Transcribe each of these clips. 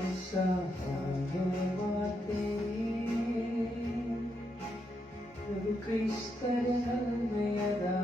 ಸಹಾಯವಾತೆ ಪ್ರಭು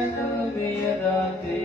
ಕ್ರಿಸ್ತರ ನಲ್ಮೆಯದಾತೆ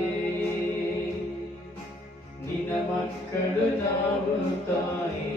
ನಿನ್ನ ಮಕ್ಕಳು ನಾವು ತಾಯಿ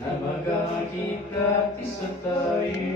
ನಮಗಾಗಿ ಪ್ರಾರ್ಥಿಸುತ್ತಾಯಿ.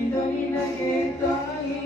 ಇದು ನಿನಗೆ ತಾಯಿ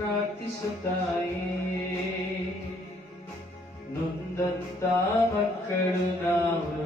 ಪ್ರಾರ್ಥಿಸುತ್ತಾಯೇ. ನೊಂದಂತ ಮಕ್ಕಳು ನಾವು.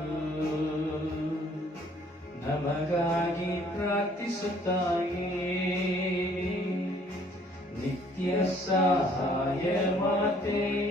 ನಮಗಾಗಿ ಪ್ರಾರ್ಥಿಸುತ್ತಾಯೇ. ನಿತ್ಯ ಸಹಾಯ ಮಾತೆ.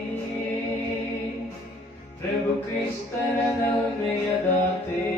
ಪ್ರಭು ಕ್ರಿಸ್ತರ ನಲ್ಮೆಯದಾತೆ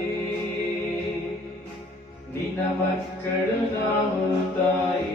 ನಿನ್ನ ಮಕ್ಕಳು ನಾವು ತಾಯಿ.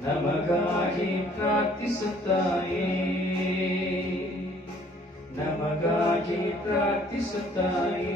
ನಮಗಾಗಿ ಪ್ರಾರ್ಥಿಸುತ್ತಾಯೇ. ನಮಗಾಗಿ ಪ್ರಾರ್ಥಿಸುತ್ತಾಯೇ.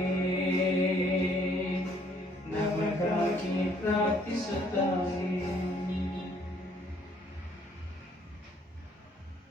ನಮಗಾಗಿ ಪ್ರಾರ್ಥಿಸುತ್ತಾಯೇ.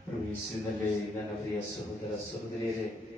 ಪ್ರವೇಶಿಸಿದಲ್ಲಿ ನನ್ನ ಪ್ರಿಯ ಸಹೋದರ ಸಹೋದರಿಯರೇ,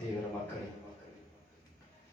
ದೇವರ ಮಕ್ಕಳೇ,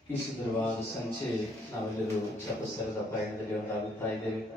ಈ ಸುಂದರವಾದ ಸಂಜೆ ನಾವೆಲ್ಲರೂ ಜಪಸ್ತರದ ಪಯಣದಲ್ಲಿ ಒಂದಾಗುತ್ತಾ ಇದ್ದೇವೆ.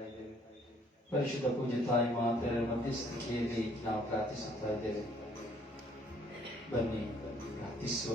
ಪರಿಶುದ್ಧ ಪೂಜೆ ತಾಯಿ ಮಾತೆಯರ ಮಧ್ಯಸ್ಥಿಕೆಯಲ್ಲಿ ನಾವು ಪ್ರಾರ್ಥಿಸುತ್ತಾ ಇದ್ದೇವೆ. ಬನ್ನಿ, ಪ್ರಾರ್ಥಿಸುವ.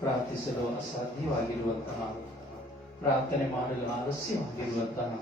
ಪ್ರಾರ್ಥಿಸಲು ಅಸಾಧ್ಯವಾಗಿರುವಂತಹ, ಪ್ರಾರ್ಥನೆ ಮಾಡಲು ಆಲಸ್ಯವಾಗಿರುವಂತಹ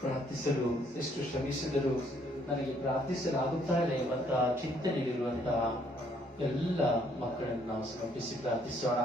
ಪ್ರಾರ್ಥಿಸಲು ಎಷ್ಟು ಶ್ರಮಿಸಿದರೂ ನನಗೆ ಪ್ರಾರ್ಥಿಸಲಾಗುತ್ತಾ ಇಲ್ಲ ಎಂಬಂತಹ ಚಿಂತನೆಯಲ್ಲಿರುವಂತಹ ಎಲ್ಲ ಮಕ್ಕಳನ್ನು ನಾವು ಸಮರ್ಪಿಸಿ ಪ್ರಾರ್ಥಿಸೋಣ.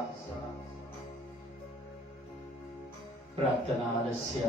ಪ್ರಾರ್ಥನಾ ಆಲಸ್ಯ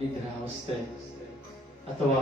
ನಿದ್ರಾವಸ್ಥೆ, ಅಥವಾ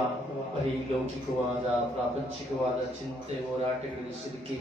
ಬರೀ ಲೌಕಿಕವಾದ, ಪ್ರಾಪಂಚಿಕವಾದ ಚಿಂತೆ ಹೋರಾಟಗಳಲ್ಲಿ ಸಿಲುಕಿ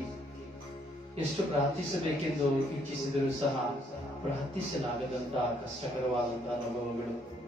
ಎಷ್ಟು ಪ್ರಾರ್ಥಿಸಬೇಕೆಂದು ಇಚ್ಛಿಸಿದರೂ ಸಹ ಪ್ರಾರ್ಥಿಸಲಾಗದಂತಹ ಕಷ್ಟಕರವಾದಂತಹ ಅನುಭವಗಳು.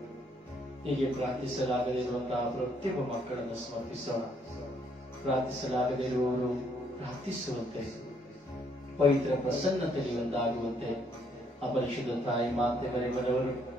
ಹೀಗೆ ಪ್ರಾರ್ಥಿಸಲಾಗದಿರುವಂತಹ ಪ್ರತಿಯೊಬ್ಬ ಮಕ್ಕಳನ್ನು ಸಮರ್ಪಿಸೋಣ. ಪ್ರಾರ್ಥಿಸಲಾಗದಿರುವವರು ಪ್ರಾರ್ಥಿಸುವಂತೆ, ಪವಿತ್ರ ಪ್ರಸನ್ನತೆಯಲ್ಲಿ ಒಂದಾಗುವಂತೆ ಅಪರಿಶುದ್ಧ ತಾಯಿ, ಮಾತೆ ಮರೆಮನವರು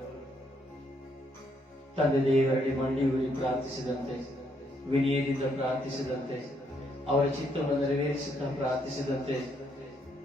ತಂದೆ ದೇವರಲ್ಲಿ ಮಂಡಿಯೂರಿ ಪ್ರಾರ್ಥಿಸಿದಂತೆ, ವಿನಯದಿಂದ ಪ್ರಾರ್ಥಿಸಿದಂತೆ, ಅವರ ಚಿತ್ತವನ್ನು ನೆರವೇರಿಸುತ್ತಾ ಪ್ರಾರ್ಥಿಸಿದಂತೆ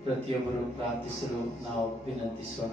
ಪ್ರತಿಯೊಬ್ಬರು ಪ್ರಾರ್ಥಿಸಲು ನಾವು ವಿನಂತಿಸೋಣ.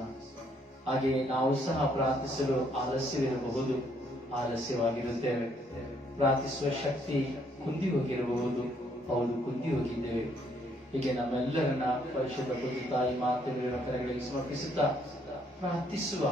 ಹಾಗೆ ನಾವು ಸಹ ಪ್ರಾರ್ಥಿಸಲು ಆಲಸ್ಯವಿರಬಹುದು, ಆಲಸ್ಯವಾಗಿರುತ್ತೇವೆ. ಪ್ರಾರ್ಥಿಸುವ ಶಕ್ತಿ ಕುಂದಿ ಹೋಗಿರಬಹುದು ಹೌದು ಕುಂದಿ ಹೋಗಿದ್ದೇವೆ ಹೀಗೆ ನಮ್ಮೆಲ್ಲರನ್ನ ಪರಿಶುದ್ಧ ಬುದ್ಧಿ ತಾಯಿ ಮಾತೆಯವರ ಕರೆಗಳಿಗೆ ಸಮರ್ಪಿಸುತ್ತಾ ಪ್ರಾರ್ಥಿಸುವ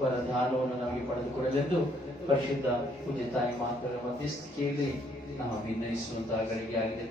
ವರದಾನವನ್ನು ನಮಗೆ ಪಡೆದುಕೊಡಲೆಂದು ಪರಿಶುದ್ಧ ಪೂಜೆ ತಾಯಿ ಮಾತೆಯವರ ಮಧ್ಯಸ್ಥಿಕೆಯಲ್ಲಿ ನಾವು ವಿನಯಿಸುವಂತಹ ಗಳಿಗೆ ಆಗಿದೆ.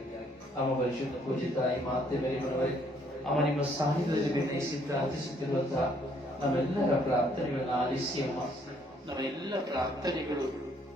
ಅಮ್ಮ ಪರಿಶುದ್ಧ ಪೂಜೆ ತಾಯಿ ಮಾತೆ ಮೇಲಿನವರೇ ಅಮ್ಮ ನಿಮ್ಮ ಸಾನ್ನಿಧ್ಯದಲ್ಲಿ ವಿನಯಿಸಿ ಪ್ರಾರ್ಥಿಸುತ್ತಿರುವಂತಹ ನಮ್ಮೆಲ್ಲರ ಪ್ರಾರ್ಥನೆಗಳನ್ನು ಆಲಿಸಿ ಅಮ್ಮ. ನಮ್ಮ ಎಲ್ಲ ಪ್ರಾರ್ಥನೆಗಳು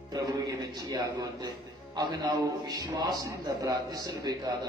ಪ್ರಭುವಿಗೆ ಮೆಚ್ಚುಗೆಯಾಗುವಂತೆ ಆಗ ನಾವು ವಿಶ್ವಾಸದಿಂದ ಪ್ರಾರ್ಥಿಸಲು ಬೇಕಾದ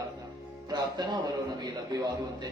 ಪ್ರಾರ್ಥನಾ ವರವು ನಮಗೆ ಲಭ್ಯವಾಗುವಂತೆ.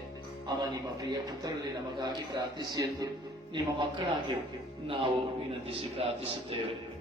ಅಮ್ಮ ನಿಮ್ಮ ಪ್ರಿಯ ಪುತ್ರರಲ್ಲಿ ನಮಗಾಗಿ ಪ್ರಾರ್ಥಿಸಿ ಎಂದು ನಿಮ್ಮ ಮಕ್ಕಳಾಗಿ ನಾವು ವಿನಂತಿಸಿ ಪ್ರಾರ್ಥಿಸುತ್ತೇವೆ.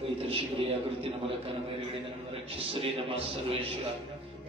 ರೈತರ ಗುರುತಿನ ಮೂಲಕ ನಮ್ಮ ಮೇಲುಗಳಿಂದ ನಮ್ಮ ರಕ್ಷಿಸಲಿ ನಮ್ಮ ಸರ್ವೇಶ್ವರ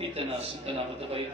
ಈತನ ಸುತ್ತನಾಮದ ಬೈತ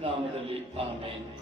ನಾಮದಲ್ಲಿ ಆಮೇಲೆ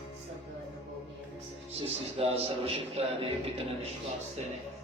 ಸೃಷ್ಟಿಸಿದ ಸರ್ವಶಕ್ತ ಪಿತನ ವಿಶ್ವಾಸನೆ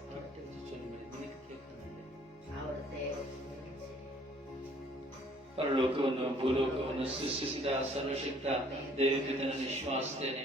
ಪರಲೋಕವನ್ನು, ಭೂಲೋಕವನ್ನು ಸೃಷ್ಟಿಸಿದ ಸರ್ವಶಕ್ತ ದೇವಪಿತನ ವಿಶ್ವಾಸಿಸ್ತೇನೆ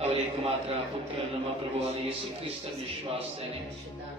ಅವರಿಗೆ ಮಾತ್ರ ಪುತ್ರ ನಮ್ಮ ಪ್ರಭುವಾದ ಯೇಸು ಕ್ರಿಸ್ತನ ವಿಶ್ವಾಸಿಸ್ತೇನೆ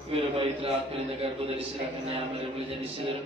ವೀರ ಪವಿತ್ರ ಆತ್ಮದಿಂದ ಗರ್ಭಧರಿಸಿದ ಕನ್ಯಾಮರಲ್ಲಿ ಜನಿಸಿದರು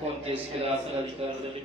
ಪೊಂತೇಸ್ ಪಿಲಾತರ ಅಧಿಕಾರದಲ್ಲಿ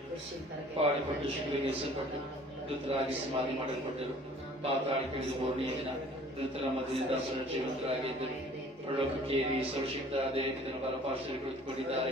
ಪಾಡಿಪಟ್ಟು ಶಿವರಿಗೆ ಹೆಸರುಪಟ್ಟು ಮೃತರಾಗಿ ಸಮಾಧಿ ಮಾಡಲ್ಪಟ್ಟರು. ಪಾತಾಳಿ ಕಿಡಿದು ಮೂರನೇ ದಿನ ಮೃತರ ಮಧ್ಯದಿಂದ ಸುರಕ್ಷಿತರಾಗಿದ್ದರು ಪರಲೋಕಕ್ಕೆ ಏರಿ ಸರ್ವಶಕ್ತ ದೇವಪಿತನ ಬಲಪಾರ್ಶ್ವದಲ್ಲಿ ಕುಳಿತುಕೊಂಡಿದ್ದಾರೆ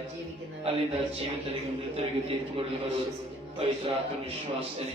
ಅಲ್ಲಿಂದ ಜೀವಿತರಿಗೂ ಮೃತರಿಗೂ ತೀರ್ಪು ಕೊಡಲು ಬರುವರು ಪವಿತ್ರ ಆತ್ಮ ವಿಶ್ವಾಸನೆ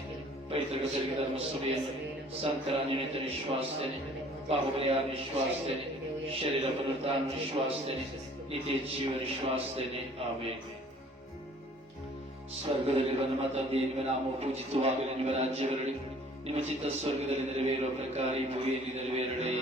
ಪವಿತ್ರ ಗಸರಿಗೆ ಧರ್ಮ ಸುರಿಯನ್ನು ಸಂತರ ನಿಮಿತ್ತ ವಿಶ್ವಾಸನೆ ಪಾಪಪರಿಹಾರ ವಿಶ್ವಾಸನೆ ಶರೀರ ಪುನರುತ್ಥಾನ ವಿಶ್ವಾಸನೆ ನಿತ್ಯ ಜೀವ ವಿಶ್ವಾಸನೆ ಆಮೇಲೆ ಸ್ವರ್ಗದಲ್ಲಿರುವ ನಮ್ಮ ತಂದೆ ನಿಮ್ಮ ನಾಮ ಪೂಜಿತವಾಗಲಿ ನಿಮ್ಮ ರಾಜ್ಯ ಬರಲಿ ನಿಮ್ಮ ಚಿತ್ತ ಸ್ವರ್ಗದಲ್ಲಿ ನೆರವೇರುವ ಪ್ರಕಾರ ಈ ಭೂಮಿಯಲ್ಲಿ ನೆರವೇರಲಿ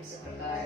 ಮಾಡಿಯವರನ್ನು ನಾವು ಕ್ಷಮಿಸ ಪ್ರಕಾರ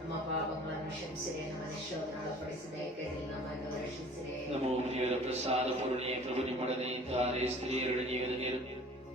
ನಮ್ಮ ಪಾಪಗಳನ್ನು ಕ್ಷಮಿಸಿರಿ ನಮ್ಮ ನಿಶೋಧನ ಒಳಪಡಿಸದೆ ಕೇಳಿ ನಮ್ಮನ್ನು ರಕ್ಷಿಸಿರಿ ನಮೋ ಮುನಿಯರ ಪ್ರಸಾದ ಪೂರ್ಣಿಯೇ ಪ್ರಭು ನಿಮ್ಮೊಡನೆ ಇದ್ದಾರೆ ಸ್ತ್ರೀಯರೊಡನೆ ನೀವು ನೀರು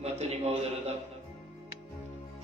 ಮತ್ತು ನಿಮ್ಮ ಉದರದ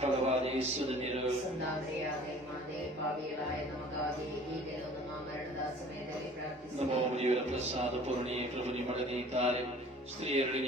ಫಲವಾದ ಯೇಸುದ ನೀರು ಸಂದಾಮರಿಯಾದ ಮಾತೆ ಪಾವಿಯಲಾಯ ನಮಗಾಗಿ ಈಗಲೂ ನಮ್ಮ ಮರಣದ ಸಮಯದಲ್ಲಿ ಪ್ರಾರ್ಥಿಸಿ ನಮೋ ಮುನಿಯವರ ಪ್ರಸಾದ ಪೂರ್ಣಿಯೇ ಪ್ರಭು ನಿಮ್ಮೊಡನೆ ಇದ್ದಾರೆ ಸ್ತ್ರೀಯರೊಡನೆ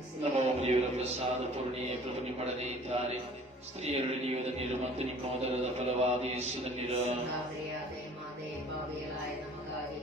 ಸಮಯದಲ್ಲಿ ಪ್ರಾರ್ಥಿಸಿ ನಮೋ ಮುನಿಯವರ ಪ್ರಸಾದ ಪೂರ್ಣಿಯೇ ಪ್ರಭು ನಿಮ್ಮೊಡನೆ ಇದ್ದಾರೆ ಸ್ತ್ರೀಯರೊಡನೆ ನೀವು ನೀರು ಮತ್ತು ನಿಮ್ಮ ಉದರದ ಫಲವಾದ ಯೇಸುದ ನೀರು ಸಂದಾಮರಿಯಾದ ಮಾತೆ ಪಾವಿಯಲಾಯ ನಮಗಾಗಿ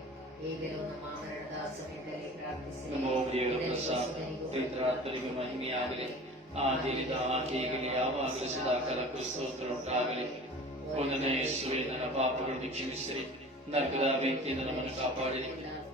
ಈಗಲೂ ನಮ್ಮ ಮರಣದ ಸಮಯದಲ್ಲಿ ಪ್ರಾರ್ಥಿಸಿ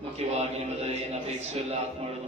ಮುಖ್ಯವಾಗಿ ನಿಮ್ಮ ದಯೆಯನ್ನು ಎಲ್ಲ ಆತ್ಮಗಳನ್ನು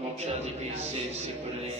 ಸೇರಿಸಿಕೊಡಲಿ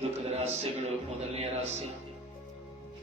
ದುಃಖದ ರಹಸ್ಯಗಳು ಮೊದಲನೆಯ ರಹಸ್ಯ.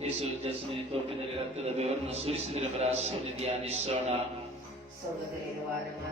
ಯೇಸು ದರ್ಶನ ತೋಪಿನಲ್ಲಿ ರಕ್ತದ ಬೆವರನ್ನು ಸುರಿಸಿದಿರ ರಹಸ್ಯವನ್ನು ಧ್ಯಾನಿಸೋಣ. ಸ್ವರ್ಗದಲ್ಲಿರುವ ನಮ್ಮ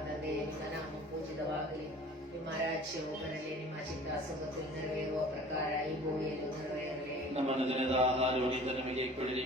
ನಿಮ್ಮ ನಾಮ ಪೂಜಿತವಾಗಲಿ ನಿಮ್ಮ ರಾಜ್ಯವು ಬರಲಿ ನಿಮ್ಮ ಚಿತ್ತ ಸ್ವರ್ಗದಲ್ಲಿ ನೆರವೇರುವ ಪ್ರಕಾರ ಈ ಭೂಮಿಯಲ್ಲೂ ನೆರವೇರಲಿ. ನಮ್ಮ ದಿನದ ಆಹಾರವನ್ನು ನಮಗೆ ಕೊಡಲಿ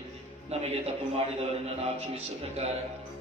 ನಮಗೆ ತಪ್ಪು ಮಾಡಿದವರನ್ನು ನಾವು ಕ್ಷಮಿಸುವ ಪ್ರಕಾರ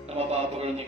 ನಮ್ಮ ಪಾಪಗಳನ್ನು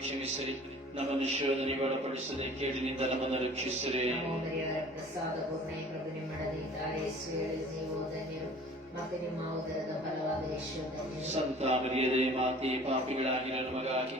ಕ್ಷಮಿಸಿರಿ ನಮ್ಮನ್ನು ಶೋಧನೆಗೆ ಒಳಪಡಿಸದೆ ಕೇಳಿನಿಂದ ನಮ್ಮನ್ನು ರಕ್ಷಿಸಿರಿ ನಮೋದರಿಯರ ಪ್ರಸಾದ ಪೂರ್ಣ ಪ್ರಭು ನಿಮ್ಮಡದಿದ್ದಾರೆ ಯೇಸುವೇ ನೀವು ಧನ್ಯರು ಮತ್ತೆ ನಿಮ್ಮ ಉದರದ ಫಲವಾದ ಯೇಸು ಧನ್ಯರು ಸಂತ ಮರಿಯದೆ ಮಾತೆ ಪಾಪಿಗಳಾಗಿರೋ ನಮಗಾಗಿ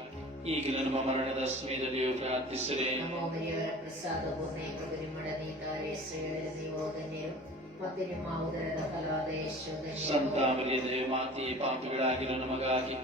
ಈಗಲೂ ನಮ್ಮ ಮರಣದ ಸಮಯದಲ್ಲಿಯೂ ಪ್ರಾರ್ಥಿಸಿರಿ ನಮೋದರಿಯರ ಪ್ರಸಾದ ಪೂರ್ಣ ಪ್ರಭು ನಿಮ್ಮಡದಿದ್ದಾರೆ ಯೇಸುವೇ ನೀವು ಧನ್ಯರು ಮತ್ತೆ ನಿಮ್ಮ ಉದರದ ಫಲವಾದ ಯೇಸು ಸಂತ ಧನ್ಯರು ಮರಿಯದೆ ಮಾತೆ ಪಾಪಿಗಳಾಗಿರೋ ನಮಗಾಗಿ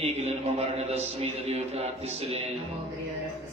ಈಗಲೂ ನಮ್ಮ ಮರಣದ ಸಮಯದಲ್ಲಿಯೂ ಪ್ರಾರ್ಥಿಸಿರಿ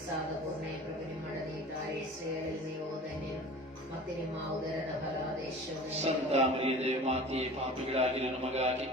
ನಮೋದರಿಯರ ಪೂರ್ಣೆ ಪೂರ್ಣ ಮಾಡಲಿ ತಾಯಿ ಯೇಸುವೇ ನೀವು ಧನ್ಯರು ಮತ್ತೆ ನಿಮ್ಮ ಉದರದ ಫಲಾದೇಶ ಸಂತ ಮರಿಯದೆ ಮಾತೆ ಪಾಪಿಗಳಾಗಿರೋ ನಮಗಾಗಿ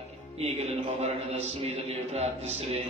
ಈಗಲೂ ನಮ್ಮ ಮರಣದ ಸಮಯದಲ್ಲಿ ಪ್ರಾರ್ಥಿಸಿದೆ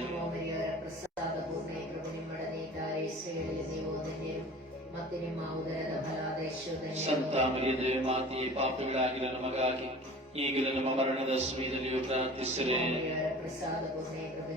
ಪ್ರಸಾದ ಪೂರ್ಣೆ ಪೂರ್ಣ ಮಾಡಲಿ ತಾಯಿ ಯೇಸುವೇ ನೀವು ಧನ್ಯರು ಮತ್ತೆ ನಿಮ್ಮ ಉದರದ ಫಲಾದೇಶ ಸಂತ ಮರಿಯದೆ ಮಾತೆ ಪಾಪಿಗಳಾಗಿರೋ ನಮಗಾಗಿ ಈಗಲೂ ನಮ್ಮ ಮರಣದ ಸಮಯದಲ್ಲಿ ಪ್ರಾರ್ಥಿಸಿದೆ ಪ್ರಸಾದ ಪೂರ್ಣೆ ಪ್ರಭು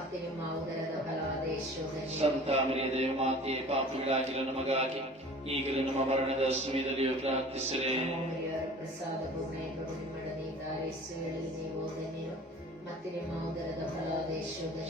ಮತ್ತೆ ನಿಮ್ಮ ಉದರದ ಫಲವಾದ ಯೇಸು ಧನ್ಯರು ಸಂತ ಮರಿಯದೆ ಮಾತೆ ಪಾಪಿಗಳಾಗಿರೋ ನಮಗಾಗಿ ಈಗಲೂ ನಮ್ಮ ಮರಣದ ಸಮಯದಲ್ಲಿಯೂ ಪ್ರಾರ್ಥಿಸಿರಿ ನಮೋದರಿಯರ ಪ್ರಸಾದ ಪೂರ್ಣ ಪ್ರಭು ನಿಮ್ಮಡದಿದ್ದಾರೆ ಯೇಸುವೇ ನೀವು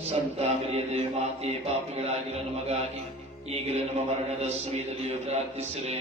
ಸಂತ ಮರಿಯದೆ ಮಾತೆ ಪಾಪಿಗಳಾಗಿರೋ ನಮಗಾಗಿ ಈಗಲೇ ನಮ್ಮ ಮರಣದ ಸಮಯದಲ್ಲಿಯೂ ಪ್ರಾರ್ಥಿಸಿರಿ.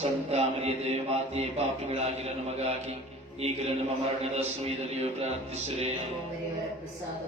ಸಂತ ಮರಿಯದೆ ಮಾತೆ ಪಾಪಿಗಳಾಗಿರೋ ನಮಗಾಗಿ ಈಗಲೇ ನಮ್ಮ ಮರಣದ ಸಮಯದಲ್ಲಿಯೂ ಪ್ರಾರ್ಥಿಸಿರಿ. ಪ್ರಸಾದ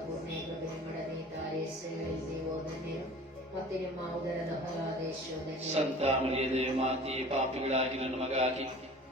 ಪೂರ್ಣ ಮಾತಿ ಪಾಪಿಗಳಾಗಿ ನನ್ನ ಮಗಾಗಿ,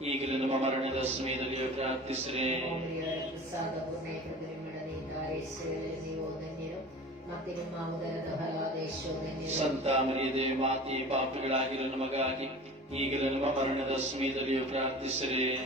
ಈಗಲೂ ನಮ್ಮ ಮರಣದ ಸಮಯದಲ್ಲಿ ಪ್ರಾರ್ಥಿಸಿರೆ ಮರಿಯವರ ಮಾತಿ ಪಾಪಿಗಳಾಗಿ ನನ್ನ ಮಗಾಗಿ, ಈಗಲೂ ನಮ್ಮ ಮರಣದ ಸಮಯದಲ್ಲಿ ಪ್ರಾರ್ಥಿಸಿರೆ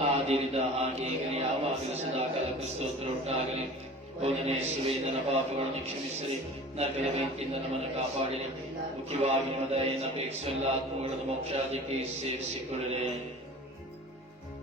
ಆದಿನಿಂದ ಹಾಗೆ ಯಾವಾಗಲೂ ಸದಾ ಸದಾಕಾಲ ಸ್ತೋತ್ರ ಉಂಟಾಗಲಿ. ಬೋಧನೆ ಸುವೇದನ ಪಾಪಗಳನ್ನು ಕ್ಷಮಿಸಿರಿ ನರಕದ ಬೆಂಕಿಯಿಂದ ನಮ್ಮನ್ನು ಕಾಪಾಡಿರಿ ಮುಖ್ಯವಾಗಿ ನಿಮ್ಮ ದಯೆಯನ್ನು ಅಪೇಕ್ಷಿಸುವ ಎಲ್ಲ ಆತ್ಮಗಳನ್ನು ಮೋಕ್ಷಾದಿಕ್ಕೆ ಸೇರಿಸಿಕೊಳ್ಳಿರಿ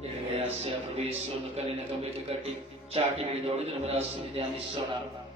ಎಡಗೈಯಾಸ್ಯ ಪ್ರವೇಶವನ್ನು ಕಲ್ಲಿನ ಕಂಬಕ್ಕೆ ಕಟ್ಟಿ ಚಾಟಿ ಹಿಡಿದು ನಮ್ಮ ರಾಷ್ಟ್ರದಲ್ಲಿ ಧ್ಯಾನಿಸೋಣ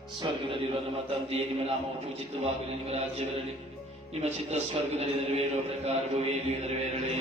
ಸ್ವರ್ಗದಲ್ಲಿರುವ ನಮ್ಮ ತಂದೆಯೇ ನಿಮ್ಮ ನಾಮವು ಪೂಜಿತವಾಗಲಿ ನಿಮ್ಮ ರಾಜ್ಯಗಳಲ್ಲಿ ನಿಮ್ಮ ಚಿತ್ತ ಸ್ವರ್ಗದಲ್ಲಿ ನೆರವೇರುವ ಪ್ರಕಾರ ಭೂಮಿಯಲ್ಲಿ ನೆರವೇರಲಿ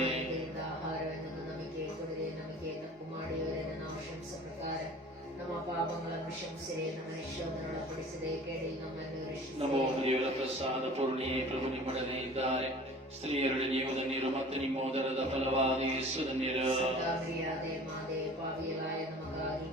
ನಮ್ಮ ಪಾಪಗಳನ್ನು ಕ್ಷಮಿಸಿರಿ ನಮ್ಮನ್ನು ಶೋಧನೊಳಪಡಿಸದೆ ಕೇಳಿ ನಮ್ಮನ್ನು ನಮೋ ರಕ್ಷಿಸಿರಿ ದೇವರ ಪ್ರಸಾದ ಪೂರ್ಣಿ ಪ್ರಭು ನಿಮ್ಮೊಡನೆ ಇದ್ದಾರೆ ಸ್ತ್ರೀಯರೊಡನೆ ನೀವು ಧನ್ಯರು ಮತ್ತು ನಿಮ್ಮ ಉದರದ ಫಲವಾದ ಯೇಸು ಧನ್ಯರು ಸದಾಪ್ರಿಯಾದೆ ಮಾದೆ ಪಾವಿಯಲಾಯ ನಮಗಾಗಿ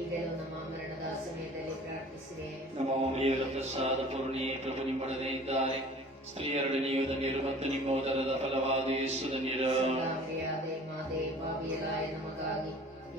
ಈಗಲೂ ನಮ್ಮ ಮರಣದ ಸಮಯದಲ್ಲಿ ಪ್ರಾರ್ಥಿಸಿರಿ ನಮೋ ದೇವರ ಪ್ರಸಾದ ಪೂರ್ಣಿ ಪ್ರಭು ನಿಮ್ಮೊಡನೆ ಇದ್ದಾರೆ ಸ್ತ್ರೀಯರೊಡನೆ ನೀವು ಧನ್ಯರು ಮತ್ತು ನಿಮ್ಮ ಉದರದ ಫಲವಾದ ಯೇಸು ಧನ್ಯರು ಸದಾಪ್ರಿಯಾದೆ ಮಾದೆ ಪಾವಿಯಲಾಯ ನಮಗಾಗಿ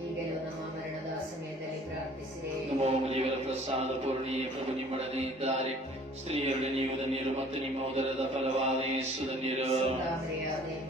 ಈಗಲೂ ನಮ್ಮ ಮರಣದ ಸಮಯದಲ್ಲಿ ಪ್ರಾರ್ಥಿಸಿರಿ ನಮೋ ದೇವರ ಪ್ರಸಾದ ಪೂರ್ಣಿಯೇ ಪ್ರಭು ನಿಮ್ಮೊಡನೆ ಇದ್ದಾರೆ. ಸ್ತ್ರೀಯರಲ್ಲಿ ನೀವು ಧನ್ಯರು ಮತ್ತು ನಿಮ್ಮ ಉದರದ ಫಲವಾದ ಯೇಸು ಧನ್ಯರು.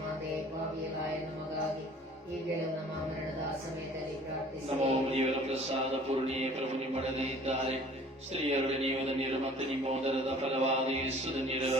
ಮಾದೆ ಪಾವಿಯಲಾಯ ನಮಗಾಗಿ ಈಗಲೂ ನಮ್ಮ ಮರಣದ ಸಮಯದಲ್ಲಿ ಪ್ರಸಾದ ಪೂರ್ಣಿಯೇ ಪ್ರಭು ನಿಮ್ಮೊಡನೆ ಇದ್ದಾರೆ. ಸ್ತ್ರೀಯರಲ್ಲಿ ನೀವು ಧನ್ಯರು ಮತ್ತು ನಿಮ್ಮ ಉದರದ ಫಲವಾದ ಯೇಸು ಧನ್ಯರು.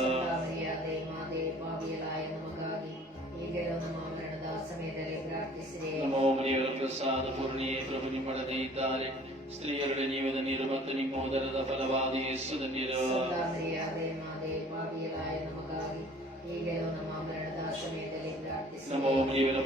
ಸ್ತ್ರೀಯರೊಡನೆ ನೀವು ಧನ್ಯರು ಮತ್ತು ನಿಮ್ಮ ಉದರದ ಫಲವಾದ ಯೇಸು ಧನ್ಯರು ಮರಿಯಾದೆ ಮಾತೆ ಪಾವಿಯಲಾಯ ನಮಗಾಗಿ ಈಗಲೂ ನಮ್ಮ ಮರಣದ ಸಮಯದಲ್ಲಿ ಪ್ರಾರ್ಥಿಸಿರಿ ನಮೋ ದೇವರ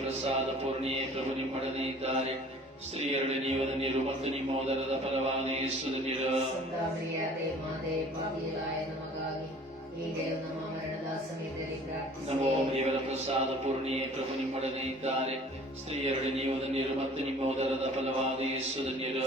ಸಮಯದಲ್ಲಿ ನಮೋ ದೇವರ ಪ್ರಸಾದ ಪೂರ್ಣಿಯೇ ಪ್ರಭು ನಿಮ್ಮೊಡನೆ ಇದ್ದಾರೆ. ಸ್ತ್ರೀಯರೊಡನೆ ನೀವು ಧನ್ಯರು ಮತ್ತು ನಿಮ್ಮ ಉದರದ ಫಲವಾದ ಯೇಸು ಧನ್ಯರು.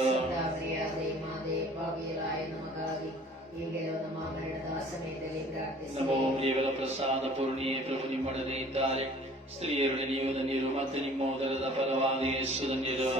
ನಮೋ ದೇವರ ಪ್ರಸಾದ ಪೂರ್ಣಿಯೇ ಪ್ರಭು ನಿಮ್ಮೊಡನೆ ಇದ್ದಾರೆ. ಸ್ತ್ರೀಯರೊಡನೆ ನೀವು ಧನ್ಯರು ಮತ್ತು ನಿಮ್ಮ ಉದರದ ಫಲವಾದ ಯೇಸು ಧನ್ಯರು.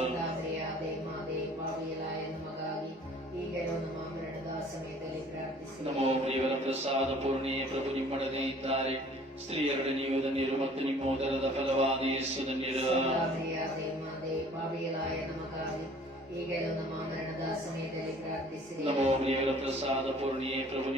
ಸ್ತ್ರೀಯರೊಡನೆ ನೀವು ಧನ್ಯರು ಮತ್ತು ನಿಮ್ಮ ಉದರದ ಫಲವಾದ ಯೇಸು ಧನ್ಯರು ಮರಿಯಾದೆ ಮಾತೆ ಪಾವಿಯಲಾಯ ನಮಗಾಗಿ ಈಗಲೂ ನಮ್ಮ ಮರಣದ ಸಮಯದಲ್ಲಿ ಪ್ರಾರ್ಥಿಸಿರಿ ನಮೋ ದೇವರ ಪ್ರಸಾದ ಪೂರ್ಣಿ ಪ್ರಭು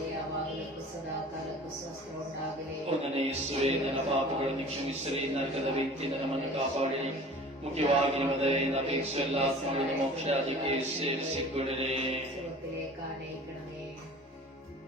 ನಿಮ್ಮೊಡನೆ ಇದ್ದಾರೆ ಸ್ತ್ರೀಯರೊಡನೆ ನೀವು ಧನ್ಯರು ಮತ್ತು ನಿಮ್ಮ ಉದರದ ಫಲವಾದ ಯೇಸು ಧನ್ಯರು ಮರಿಯಾದೆ ಮಾತೆ ಪಾವಿಯಲಾಯ ನಮಗಾಗಿ ಈಗಲೂ ನಮ್ಮ ಮರಣದ ಸಮಯದಲ್ಲಿ ಪ್ರಾರ್ಥಿಸಿರಿ ಪಿತನಿಗೂ ಸುತನಿಗೂ ಮತ್ತು ಪವಿತ್ರ ಆತ್ಮರಿಗೂ ಮಹಿಮೆಯಾಗಲಿ ಆದಿಗೆ ಬೋಧೆ ಯಾವಾಗಲೂ ಸದಾ ಕಾಲಕ್ಕೂ ಸ್ವಸ್ಥ ಉಂಟಾಗಲಿ ಒಂದನೇ ಯೇಸುವೆ ನನ್ನ ಪಾಪಗಳನ್ನು ಕ್ಷಮಿಸಿರಿ ನರಕದ ವ್ಯಕ್ತಿಯಿಂದ ನಮ್ಮನ್ನು ಕಾಪಾಡಿರಿ ಮುಖ್ಯವಾಗಿ ನಿಮ್ಮ ದಯೆಯಿಂದ ಅಪೇಕ್ಷಿಸುವ ಎಲ್ಲ ಆತ್ಮಗಳನ್ನು ಮೋಕ್ಷರಾಜ್ಯಕ್ಕೆ ಸೇರಿಸಿಕೊಳ್ಳಿರಿ ಸುರುತ್ತಿಲೆ ಕಾಣೆ ಕಣಮೆ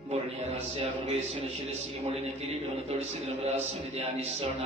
ಮೂರನೆಯ ರಹಸ್ಯ ಪ್ರವೇಶನ ಶಿರಸ್ಸಿಗೆ ಮುಳಿನ ಕಿರೀಟವನ್ನು ತೊಡಿಸಿದ ನಮ್ಮ ರಹಸ್ಯವನ್ನು ಧ್ಯಾನಿಸೋಣ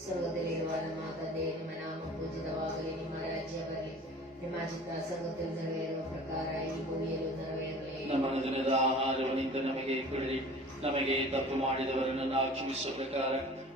ಸ್ವರ್ಗದಲ್ಲಿರುವ ನಮ್ಮ ತಂದೆ ನಿಮ್ಮ ನಾಮ ಪೂಜಿತವಾಗಲಿ ನಿಮ್ಮ ರಾಜ್ಯ ಬರಲಿ ನಿಮ್ಮ ಚಿತ್ತ ಸ್ವರ್ಗದಲ್ಲಿ ನೆರವೇರುವ ಪ್ರಕಾರ ಈ ಭೂಮಿಯಲ್ಲೂ ನೆರವೇರಲಿ ನಮ್ಮ ದಿನದ ಆಹಾರವನಿಂದ ನಮಗೆ ಕೊಡಿರಿ ನಮಗೆ ತಪ್ಪು ಮಾಡಿದವರನ್ನು ನಾವು ಕ್ಷಮಿಸುವ ಪ್ರಕಾರ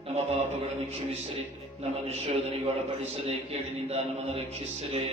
ನಮ್ಮ ಪಾಪಗಳನ್ನು ಕ್ಷಮಿಸಿರಿ. ನಮ್ಮನ್ನು ಶೋಧನೆಗೆ ಒಳಪಡಿಸದೆ ಕೇಳಿನಿಂದ ನಮ್ಮನ್ನು ರಕ್ಷಿಸಿರಿ.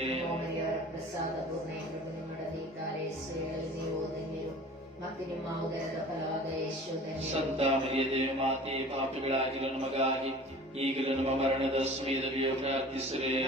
ಸಂತ ಮರಿಯ ದೇವ ಮಾತೆ ಪಾಪಿಗಳಾಗಿರೋ ನಮಗಾಗಿ ಈಗಲೂ ನಮ್ಮ ಮರಣದ ಸಮಯದಲ್ಲಿಯೂ ಪ್ರಾರ್ಥಿಸಿರಿ.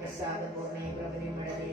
ಪ್ರಸಾದ ಪೂರ್ಣ ಪ್ರಭು ನಿಮ್ಮೊಡನೆ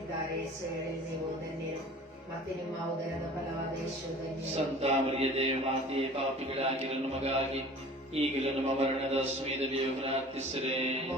ಮತ್ತೆ ನಿಮ್ಮ ಉದಯದ ಫಲವಾದ ಸಂತ ಮರಿಯದೆ ಮಾತೆ ಪಾಪಿಗಳಾಗಿರೋ ನಮಗಾಗಿ ಈಗಲೂ ನಮ್ಮ ಮರಣದ ಸಮಯದಲ್ಲಿಯೂ ಪ್ರಾರ್ಥಿಸಿರಿ.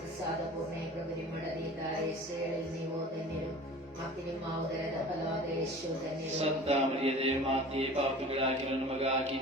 ಪ್ರಸಾದ ಪೂರ್ಣ ಪ್ರಭು ನಿಮ್ಮೊಡನೆ ಇದ್ದಾರೆ ಸ್ತ್ರೀಯಲ್ಲಿ ನೀವು ಧನ್ಯರು. ಮತ್ತೆ ನಿಮ್ಮ ಉದರದ ಫಲವಾದ ಯೇಸು ಧನ್ಯರು. ಸಂತ ಮರಿಯದೆ ಮಾತೆ ಪಾಪಿಗಳಾಗಿರೋ ನಮಗಾಗಿ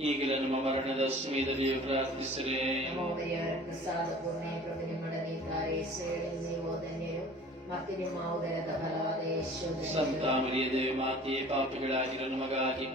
ಈಗಲೂ ನಮ್ಮ ಮರಣದ ಸಮಯದಲ್ಲಿಯೂ ದೇವ ಮರಿಯವರ ಪ್ರಸಾದ ಪೂರ್ಣ ಪ್ರಭು ನಿಮ್ಮೊಡನೆ ಇದ್ದಾರೆ ಸ್ತ್ರೀಯಲ್ಲಿ ನೀವು ಧನ್ಯರು. ಮತ್ತೆ ನಿಮ್ಮ ಉದರದ ಫಲವಾದ ಯೇಸು ಸಂತ ಧನ್ಯರು ಮರಿಯದೆ ಮಾತೆ ಪಾಪಿಗಳಾಗಿರೋ ನಮಗಾಗಿ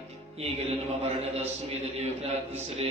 ಈಗಲೂ ನಮ್ಮ ಮರಣದ ಸಮಯದಲ್ಲಿಯೂ ಪ್ರಾರ್ಥಿಸಿರಿ.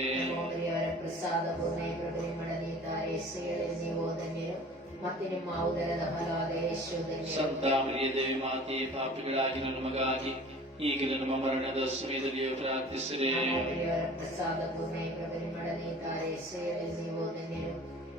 ಪ್ರಸಾದ ಪೂರ್ಣ ಪ್ರಭು ದೇವಿ ನೀವು ಧನ್ಯರು ಮತ್ತೆ ನಿಮ್ಮ ಉದಯದ ಫಲವಾದ ಯೇಸು ಧನ್ಯರು ಸಂತ ಮರಿಯದೆ ಪಾಪಿಗಳಾಗಿರೋ ನಮಗಾಗಿ ಈಗಲೂ ನಮ್ಮ ಮರಣದ ಸಮಯದಲ್ಲಿಯೂ ಪ್ರಾರ್ಥಿಸಿರಿ. ಪ್ರಸಾದ ಪೂರ್ಣೆ ನೀವು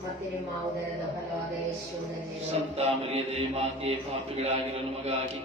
ಧನ್ಯರು ಮತ್ತೆ ನಿಮ್ಮ ಉದರದ ಫಲವಾದ ಯೇಸು ಧನ್ಯರು ಸಂತ ಮರಿಯದೆ ಮಾತೆಯೇ ಪಾಪಿಗಳಾಗಿರೋ ನಮಗಾಗಿ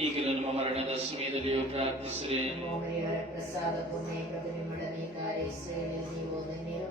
ಈಗಲೂ ನಮ್ಮ ಮರಣದ ಸಮಯದಲ್ಲಿಯೂ ಪ್ರಾರ್ಥಿಸಿರಿ. ಮೋಮರಿಯವರ ಪ್ರಸಾದ ಪೂರ್ಣೆ ಪ್ರಭುನಿಮ್ಮಡನೆ ತಾರೆ ಸೇವೆ ನೀವು ಧನ್ಯರು.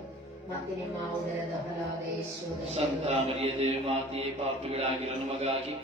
ಮತ್ತೆ ನಿಮ್ಮ ಉದರದ ಫಲವಾದ ಯೇಸು ಸಂತ ಧನ್ಯರು ಮರಿಯದೆ ಮಾತೆಯೇ ಪಾಪಿಗಳಾಗಿರೋ ನಮಗಾಗಿ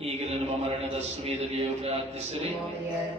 ಈಗಲೂ ನಮ್ಮ ಮರಣದ ಸಮಯದಲ್ಲಿಯೂ ಪ್ರಾರ್ಥಿಸಿರಿ.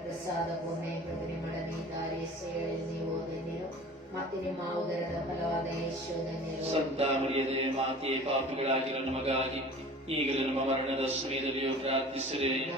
ಪ್ರಸಾದ ಪುಣ್ಯ ಪ್ರಭುನಿಮ್ಮಡನೆ ಮಾಡಬೇಕಾರೆ ಮತ್ತೆ ನಿಮ್ಮ ಉದರದ ಫಲವಾದ ಯೇಸು ಸಂತ ಮರಿಯದೆ ಮಾತೆಯೇ ಪಾಪಿಗಳಾಗಿರೋ ನಮಗಾಗಿ ಈಗಲೂ ನಮ್ಮ ಮರಣದ ಸಮಯದಲ್ಲಿಯೂ ಪ್ರಾರ್ಥಿಸಿರಿ.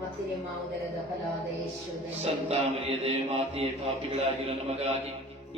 ಮತ್ತೆ ನಿಮ್ಮ ಉದರದ ಫಲವಾದ ಯೇಸು ಸಂತ ಮರಿಯದೆ ಮಾತೆಯೇ ಪಾಪಿಗಳಾಗಿರೋ ನಮಗಾಗಿ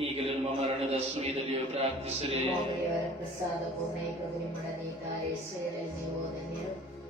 ಈಗಲೂ ನಮ್ಮ ಮರಣದ ಸಮಯದಲ್ಲಿಯೂ ಪ್ರಾರ್ಥಿಸಿರಿ. ಪ್ರಸಾದ ಪೂರ್ಣ ಪ್ರಭುನಿಮ್ಮಡನೆ ತಾರೆ ಸೇವೆ ನೀವು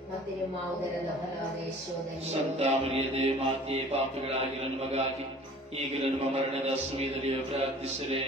ಧನ್ಯರು ಮತ್ತೆ ನಿಮ್ಮ ಉದರದ ಫಲವಾದ ಯೇಸು ಸಂತ ಧನ್ಯರು ಮರಿಯದೆ ಮಾತೆಯೇ ಪಾಪಿಗಳಾಗಿರೋ ನಮಗಾಗಿ ಈಗ ನಮ್ಮ ಮರಣದ ಸಮಯದಲ್ಲಿಯೂ ಪ್ರಾರ್ಥಿಸಲೇ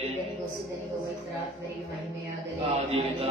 ಮಹಿಮೆಯಾಗಲಿ. ಆದಿಯಿಂದ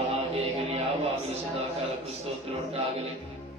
ಯಾವಾಗಲೂ ಸದಾ ಕಾಲಕ್ಕೂ ಸ್ತೋತ್ರ ಉಂಟಾಗಲಿ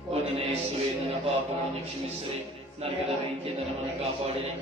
ಒಂದನೇ ಯೇಸುವೆ ನನ್ನ ಪಾಪಗಳನ್ನು ಕ್ಷಮಿಸಲಿ ನರಕದ ಬೆಂಕಿಯಿಂದ ನಮ್ಮನ್ನು ಕಾಪಾಡಲಿ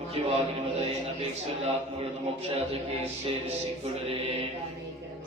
ಮುಖ್ಯವಾಗಿ ನಿಮ್ಮ ದಯೆಯನ್ನು ಅಪೇಕ್ಷಿಸುವ ಆತ್ಮಗಳನ್ನು ಮೋಕ್ಷಾದಕ್ಕೆ ಸೇರಿಸಿಕೊಳ್ಳಿರಿ.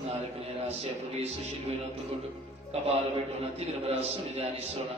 ನಾಲ್ಕನೇ ರಾಶಿಯ ಪ್ರದೇಶ ಶಿಲ್ವೆಯನ್ನು ಹೊತ್ತುಕೊಂಡು ಕಪಾಲ ಬೆಟ್ಟವನ್ನು ತಿರುಗರ ಸಂವಿಧಾನಿಸೋಣ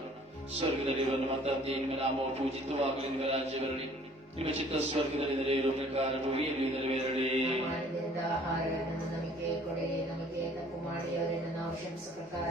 ಸ್ವರ್ಗದಲ್ಲಿರುವ ನಮ್ಮ ತಂದೆ ನಿಮ್ಮ ನಾಮವು ಪೂಜಿತವಾಗಲಿ ನಿಮ್ಮ ರಾಜ್ಯ ಬರಲಿ ನಿಮ್ಮ ಚಿತ್ತ ಸ್ವರ್ಗದಲ್ಲಿ ನೆರೆಯಿರುವ ಪ್ರಕಾರ ಭೂಮಿಯಲ್ಲಿ ನೆರವೇರಲಿ ಮಾಡಿದಿಂದ ಆಹಾರವನ್ನು ನಮಗೆ ಕೊಡಿರಿ ನಮಗೆ ತಪ್ಪು ಮಾಡಿಯವರನ್ನು ನಾವು ಕ್ಷಮಿಸುವ ಪ್ರಕಾರ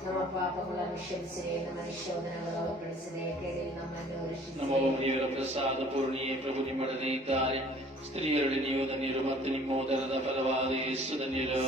ನಮ್ಮ ಪಾಪಗಳನ್ನು ಕ್ಷಮಿಸಿರಿ ನಮ್ಮ ನಿಶೋಧನಗಳು ಒಳಪಡಿಸಿರಿ ಕೇಳಿ ನಮ್ಮನ್ನು ನಮ್ಮ ರಕ್ಷಿಸಿರಿ ದೇವರ ಪ್ರಸಾದ ಪೂರ್ಣಿಯೇ ಪ್ರಭು ನಿಮ್ಮೊಡನೆ ಇದ್ದಾರೆ ಸ್ತ್ರೀಯರಲ್ಲಿ ನೀವು ಧನ್ಯರು ಮತ್ತು ನಿಮ್ಮ ಉದರದ ಫಲವಾದ ಯೇಸು ಧನ್ಯರು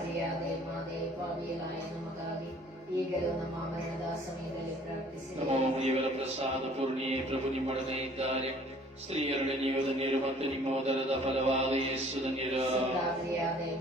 ಪ್ರಿಯಾದೆ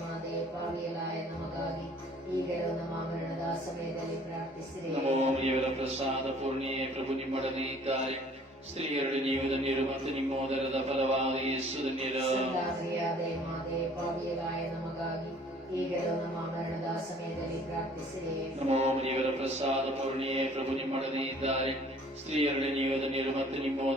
ಮಾದೆ ಪಾವಿಯಲಾಯ ನಮಗಾಗಿ ಈಗಲೂ ನಮ್ಮ ಮರಣದ ಸಮಯದಲ್ಲಿ ಪ್ರಾರ್ಥಿಸಿರಿ ನಮ್ಮ ದೇವರ ಪ್ರಸಾದ ಪೂರ್ಣಿಯೇ ಪ್ರಭು ನಿಮ್ಮೊಡನೆ ಇದ್ದಾರೆ ಸ್ತ್ರೀಯರಲ್ಲಿ ನೀವು ಧನ್ಯರು ಮತ್ತು ನಿಮ್ಮ ಉದರದ ಫಲವಾದ ಯೇಸು ಧನ್ಯರು ಪ್ರಿಯಾದೆ ಮಾದೆ ಪಾವಿಯಲಾಯ ನಮಗಾಗಿ ಈಗಲೂ ನಮ್ಮ ಮರಣದ ಸಮಯದಲ್ಲಿ ಪ್ರಾರ್ಥಿಸಿರಿ ನಮೋ ದೇವರ ಪ್ರಸಾದ ಪೂರ್ಣಿಯೇ ಪ್ರಭು ನಿಮ್ಮೊಡನೆ ಇದ್ದಾರೆ ಸ್ತ್ರೀಯರಲ್ಲಿ ನೀವು ಧನ್ಯರು ಮತ್ತು ನಿಮ್ಮ ಉದರದ ಫಲವಾದ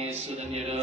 ಯೇಸು ಧನ್ಯರು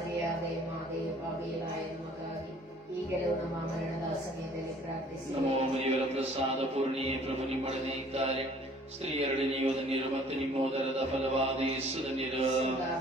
ಪ್ರಿಯಾದೆ ಮಾದೆ ಪಾವಿಯಲಾಯ ನಮಗಾಗಿ ಈಗಲೂ ನಮ್ಮ ಮರಣದ ಸಮಯದಲ್ಲಿ ಪ್ರಾರ್ಥಿಸಿರಿ ನಮೋ ದೇವರ ಪ್ರಸಾದ ಪೂರ್ಣಿಯೇ ಪ್ರಭು ನಿಮ್ಮೊಡನೆ ಇದ್ದಾರೆ ಸ್ತ್ರೀಯರಲ್ಲಿ ನೀವು ಧನ್ಯರು ಮತ್ತು ನಿಮ್ಮ ಉದರದ ಫಲವಾದ ಯೇಸು ಧನ್ಯರು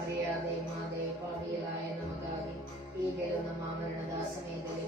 ಪ್ರಿಯಾದೆ ಮಾದೆ ಪಾವಿಯಲಾಯ ನಮಗಾಗಿ ಈಗಲೂ ನಮ್ಮ ಮರಣದ ಸಮಯದಲ್ಲಿ ಪ್ರಾರ್ಥಿಸಿರಿ ನಮೋ ದೇವರ ಪ್ರಸಾದ ಪೂರ್ಣಿಯೇ ಪ್ರಭು ನಿಮ್ಮೊಡನೆ ಇದ್ದಾರೆ ಸ್ತ್ರೀಯರಲ್ಲಿ ನೀವು ಧನ್ಯರು ಮತ್ತು ನಿಮ್ಮ ಉದರದ ಫಲವಾದ ಯೇಸು ಧನ್ಯರು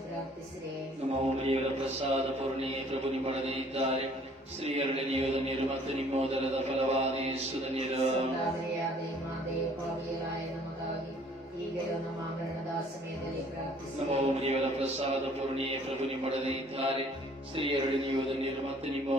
ನಮೋ ದೇವರ ಪ್ರಸಾದ ಪೂರ್ಣಿಯೇ ಪ್ರಭು ನಿಮ್ಮೊಡನೆ ಇದ್ದಾರೆ ಸ್ತ್ರೀಯರಲ್ಲಿ ನೀವು ಧನ್ಯರು ಮತ್ತು ನಿಮ್ಮ ಉದರದ ಫಲವಾದ ಯೇಸು ಧನ್ಯರು ಪ್ರಿಯಾದೆ ಮಾದೆ ಪಾವಿಯಲಾಯ ನಮಗಾಗಿ ಈಗಲೂ ನಮ್ಮ ಮರಣದ ಸಮಯದಲ್ಲಿ ಪ್ರಾರ್ಥಿಸಿರಿ ನಮೋ ದೇವರ ಪ್ರಸಾದ ಪೂರ್ಣಿಯೇ ಪ್ರಭು ನಿಮ್ಮೊಡನೆ ಇದ್ದಾರೆ ಸ್ತ್ರೀಯರಲ್ಲಿ ನೀವು ಧನ್ಯರು ಮತ್ತು ನಿಮ್ಮ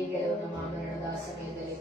ಈಗಲೂ ನಮ್ಮ ಮರಣದ ಸಮಯದಲ್ಲಿ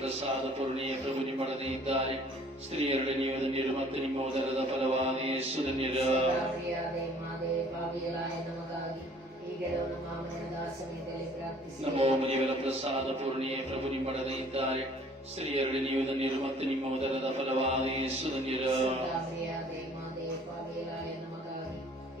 ಪ್ರಸಾದ ಪೂರ್ಣಿಯೇ ಪ್ರಭು ನಿಮ್ಮೊಡನೆ ಇದ್ದಾರೆ. ಸ್ತ್ರೀಯರಡೆ ನೀವು ಧನ್ಯರು ಮತ್ತು ನಿಮ್ಮ ಉದರದ ಫಲವಾದ ಯೇಸು ಧನ್ಯರು. ನಮ್ಮ ಪ್ರಸಾದ ಪೂರ್ಣಿಯ ಪ್ರಭು ನಿಮ್ಮೊಡನೆ ಇದ್ದಾರೆ. ಸ್ತ್ರೀಯರಡೆ ನೀವು ಧನ್ಯರು ಮತ್ತು ನಿಮ್ಮ ಉದರದ ಫಲವಾದ ಯೇಸು ಧನ್ಯರು.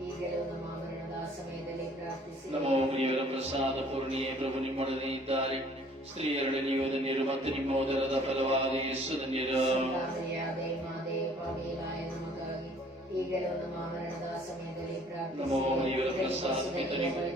ಈಗಲೂ ನಮ್ಮ ಮರಣದ ಸಮಯದಲ್ಲಿ ನಮೋ ಪ್ರಿಯರ ಪ್ರಸಾದ ಪೂರ್ಣಿಯೇ ಪ್ರಭು ನಿಮ್ಮೊಡನೆ ಇದ್ದಾರೆ. ಸ್ತ್ರೀಯರಡೆ ನೀವು ಧನ್ಯರು ಮತ್ತು ನಿಮ್ಮ ಉದರದ ಫಲವಾದ ಯೇಸು ಧನ್ಯರು ನಮೋ ಪ್ರಿಯರ ಪ್ರಸಾದ ಹಾಗೆಯಾಗಲಿ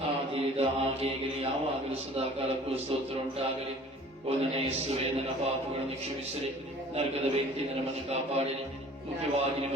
ಆದಿಯಿಂದ ಹಾಗೆ ಈಗಲೇ ಯಾವಾಗಲೂ ಸದಾ ಕಾಲಕ್ಕೂ ಸ್ತೋತ್ರ ಉಂಟಾಗಲಿ. ಒಂದನೇ ಯೇಸುವೆ ನನ್ನ ಪಾಪಗಳನ್ನು ಕ್ಷಮಿಸಿರಿ. ನರಕದ ಬೆಂಕಿಯಿಂದ ನಮ್ಮನ್ನು ಕಾಪಾಡಿರಿ. ಮುಖ್ಯವಾಗಿ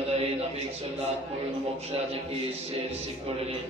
ಅಪೇಕ್ಷಿಸುವ ಆತ್ಮಗಳನ್ನು ಮೋಕ್ಷರಾಜ್ಯಕ್ಕೆ ಸೇರಿಸಿಕೊಳ್ಳಲಿ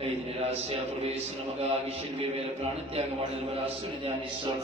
ಐದನೇ ರಹಸ್ಯ ಪ್ರವೇಶ ನಮಗಾಗಿ ಶಿಲ್ಪಿ ಮೇಲೆ ಪ್ರಾಣತ್ಯಾಗ ಮಾಡಿರುವ ರಾಷ್ಟ್ರ ಧ್ಯಾನಿಸೋಣ.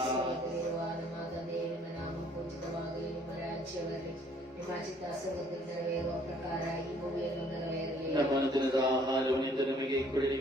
ನಿಮ್ಮ ದಿನದ ಆಹಾರವನ್ನಿಂದ ನಮಗೆ ಕೊಡಿರಿ.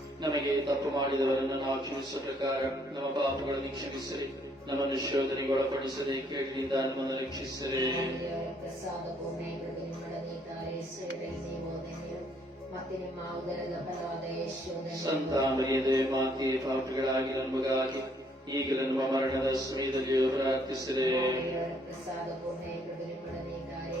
ನಮಗೆ ತಪ್ಪು ಮಾಡಿದವರನ್ನು ನಾವು ಕ್ಷಮಿಸುವ ಪ್ರಕಾರ ನಮ್ಮ ಪಾಪಗಳನ್ನು ಕ್ಷಮಿಸಿರಿ. ನಮ್ಮನ್ನು ಶೋಧನೆಗೆ ಒಳಪಡಿಸದೆ ಕೇಳಿನಿಂದ ನಮ್ಮನ್ನು ರಕ್ಷಿಸಿರಿ ದೇವರ ಪ್ರಸಾದ ಪೂರ್ಣೆ ನಿಮ್ಮೊಡನೆ ತಾರೆ ಸೇವೆ ನೀವು ಧನ್ಯರು ಮತ್ತೆ ನಿಮ್ಮ ಉದರದ ಫಲವಾದ ಯೇಸು ಸಂತ ಮರಿಯದೆ ಮಾತೆ ಪಾಪಿಗಳಾಗಿ ನಮಗಾಗಿ ಈಗಲೂ ನಮ್ಮ ಮರಣದ ಸಮಯದಲ್ಲಿಯೂ ಪ್ರಾರ್ಥಿಸಿದೆ ದೇವರ ಪ್ರಸಾದ ಪೂರ್ಣೆ ನಿಮ್ಮೊಡನೆ ತಾರೆ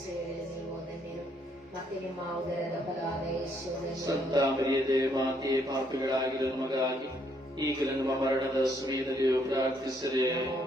ಸೇವೆ ನೀವು ಧನ್ಯರು ಮತ್ತೆ ನಿಮ್ಮ ಉದರದ ಫಲವಾದ ಯೇಸುವಿನ ಸಂತ ಮರಿಯದೆ ಮಾತೆಯೇ ಪಾಪಿಗಳಾಗಿರೋ ನಮಗಾಗಿ ಈಗಲೂ ನಮ್ಮ ಮರಣದ ಸಮಯದಲ್ಲಿಯೂ ಪ್ರಾರ್ಥಿಸಿರೆ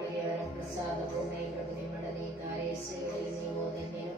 ದೇವರ ಪ್ರಸಾದ ಪೂರ್ಣ ಪ್ರಭು ನಿಮ್ಮೊಡನೆ ಇದ್ದಾರೆ ಯೇಸುವಿನಲ್ಲಿ ನೀವು ಧನ್ಯರು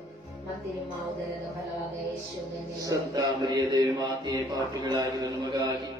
ಮತ್ತೆ ನಿಮ್ಮ ಉದರದ ಫಲವಾದ ಯೇಸುವಿನ ಸಂತ ಮರಿಯದೆ ಮಾತೆಯೇ ಪಾಪಿಗಳಾಗಿರೋ ನಮಗಾಗಿ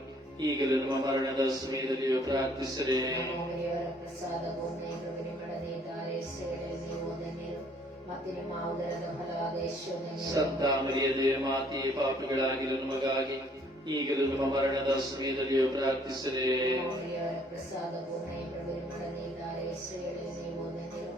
ಈಗಲೂ ನಮ್ಮ ಮರಣದ ಸಮಯದಲ್ಲಿಯೂ ಪ್ರಾರ್ಥಿಸಿರೆ ದೇವರ ಪ್ರಸಾದ ಪೂರ್ಣ ಪ್ರಭು ನಿಮ್ಮೊಡನೆ ಇದ್ದಾರೆ ಯೇಸುವಿನಲ್ಲಿ ನೀವು ಧನ್ಯರು ಮತ್ತೆ ನಿಮ್ಮ ಉದರದ ಫಲವಾದ ಯೇಸುವಿನ ಸಂತ ಮರಿಯದೆ ಮಾತೆಯೇ ಪಾಪಿಗಳಾಗಿರೋ ನಮಗಾಗಿ ಈಗಲೂ ನಮ್ಮ ಮರಣದ ಸಮಯದಲ್ಲಿಯೂ ಪ್ರಾರ್ಥಿಸಿರೆ ದೇವರ ಪ್ರಸಾದ ಪೂರ್ಣ ಪ್ರಭು ನಿಮ್ಮೊಡನೆ ಇದ್ದಾರೆ ಯೇಸುವಿನಲ್ಲಿ ನೀವು ಧನ್ಯರು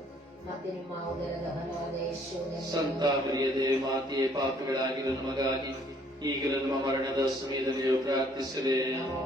ಮತ್ತೆ ನಿಮ್ಮ ಉದರದ ಫಲವಾದ ಯೇಸುವಿನ ಸಂತ ಮರಿಯದೆ ಮಾತೆಯೇ ಪಾಪಿಗಳಾಗಿರೋ ನಮಗಾಗಿ ಈಗಲೂ ನಮ್ಮ ಮರಣದ ಸಮಯದಲ್ಲಿಯೂ ಪ್ರಾರ್ಥಿಸಿರೆ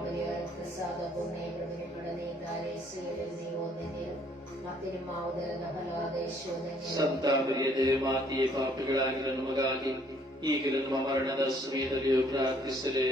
ದೇವರ ಪ್ರಸಾದ ಪೂರ್ಣ ಪ್ರಭು ನಿಮ್ಮೊಡನೆ ಇದ್ದಾರೆ ಯೇಸುವಿನಲ್ಲಿ ನೀವು ಧನ್ಯರು ಮತ್ತೆ ನಿಮ್ಮ ಉದರದ ಫಲವಾದ ಯೇಸುವಿನ ಸಂತ ಮರಿಯದೆ ಮಾತೆಯೇ ಪಾಪಿಗಳಾಗಿರೋ ನಮಗಾಗಿ ಈಗಲೂ ನಮ್ಮ ಮರಣದ ಸಮಯದಲ್ಲಿಯೂ ಪ್ರಾರ್ಥಿಸಿರೆ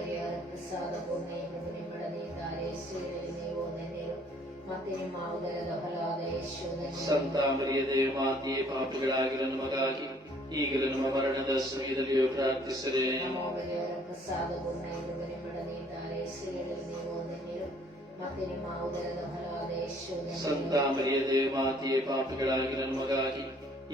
ದೇವರ ಪ್ರಸಾದ ಪೂರ್ಣ ಪ್ರಭು ನಿಮ್ಮೊಡನೆ ಇದ್ದಾರೆ ಯೇಸುವಿನಲ್ಲಿ ನೀವು ಧನ್ಯರು ಮತ್ತೆ ನಿಮ್ಮ ಉದರದ ಫಲವಾದ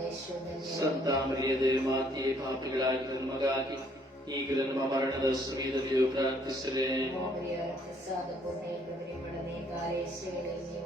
ಯೇಸುವಿನ ಸಂತ ಮರಿಯದೆ ಮಾತೆಯೇ ಪಾಪಿಗಳಾಗಿರೋ ನಮಗಾಗಿ ಈಗಲೂ ನಮ್ಮ ಮರಣದ ಸಮಯದಲ್ಲಿಯೂ ಪ್ರಾರ್ಥಿಸಿರೆ ದೇವರ ಪ್ರಸಾದ ಪೂರ್ಣ ಪ್ರಭು ನಿಮ್ಮೊಡನೆ ಇದ್ದಾರೆ ಯೇಸುವಿನಲ್ಲಿ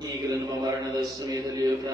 ನೀವು ಧನ್ಯರು ಮತ್ತೆ ನಿಮ್ಮ ಉದರದ ಫಲವಾದ ಯೇಸುವಿನ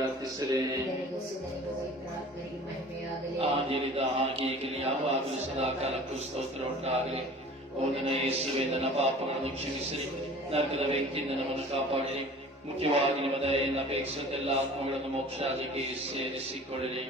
ಸಂತ ಮರಿಯದೆ ಮಾತೆಯೇ ಪಾಪಿಗಳಾಗಿರೋ ನಮಗಾಗಿ ಈಗಲೂ ನಮ್ಮ ಮರಣದ ಸಮಯದಲ್ಲಿಯೂ ಪ್ರಾರ್ಥಿಸಲೇನೆ. ಆದಿರಿದ ಹಾಗೆ ಈಗಲೂ ಯಾವಾಗಲೂ ಸದಾ ಕಾಲಕ್ಕೂ ಸ್ತೋತ್ರ ಉಂಟಾಗಲಿ. ಓದಿನ ಯೇಸುವೆ ನನ್ನ ಪಾಪಗಳನ್ನು ಕ್ಷಮಿಸಲಿ ನರಕದ ವ್ಯಕ್ತಿಯಿಂದ ನಮ್ಮನ್ನು ಕಾಪಾಡಲಿ ಮುಖ್ಯವಾಗಿ ನಿಮ್ಮ ದಯೆಯನ್ನು ಅಪೇಕ್ಷಿಸುತ್ತೆಲ್ಲ ಆತ್ಮಗಳನ್ನು ಮೋಕ್ಷಾಜಕ್ಕೆ ಸೇರಿಸಿಕೊಳ್ಳಲಿ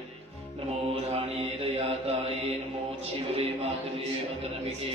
ನಮೋ ರಾಣಿ ದಯಾ ತಾಯಿ, ನಮೋ ಜೀವವೇ ಮಾತೃ ಮತ್ತು ನಂಬಿಕೆ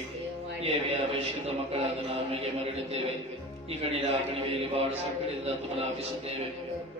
ಏವೇ ಅಪೇಕ್ಷಿತ ಮಕ್ಕಳಾದ ನಮಗೆ ಮರಳಿದ್ದೇವೆ.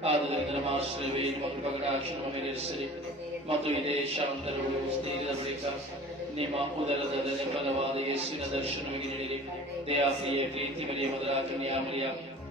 ಆದುದರಿಂದ ನಮ್ಮ ಆಶ್ರಯವೇ ನಿಮ್ಮ ಕೃಪಕಟಾಕ್ಷಣ ಮೇಲೆ ಇರಿಸಿರಿ ಮತ್ತು ಈ ದೇಶಾಂತರಗಳು ಸ್ನೇಹಿತರ ಬಳಿಕ ನಿಮ್ಮ ಉದರದ ಫಲವಾದ ಯೇಸುವಿನ ದರ್ಶನವಾಗಿ ನೀಡಿರಿ ದಯಾಪ್ರಿಯ ಪ್ರೀತಿ ಮರಿಯ ಮೊದಲ ಕನ್ಯಾಮರಿಯ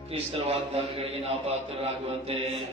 ಕ್ರಿಸ್ತರ ವಾಗ್ದಾನಗಳಿಗೆ ನಾವು ಪಾತ್ರರಾಗುವಂತೆ.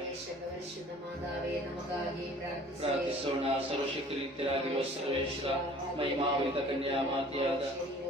ಪ್ರಾರ್ಥಿಸೋಣ. ಸರ್ವಶಕ್ತಿ ರೀತಿಯಾಗಿರುವ ಸರ್ವೇಶ್ವರ ಮಹಿಮಾವಿತ ಕನ್ಯಾ, ಮಾತೆಯಾದ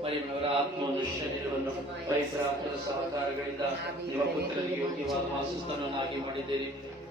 ಮರಿಯವರ ಆತ್ಮವನ್ನು ಶರೀರವನ್ನು ಪರಿಸರ ಸಹಕಾರಗಳಿಂದ ನಿಮ್ಮ ಪುತ್ರರಿಗೆ ಯೋಗ್ಯವಾದ ವಾಸಸ್ಥಾನವನ್ನಾಗಿ ಮಾಡಿದ್ದೀರಿ.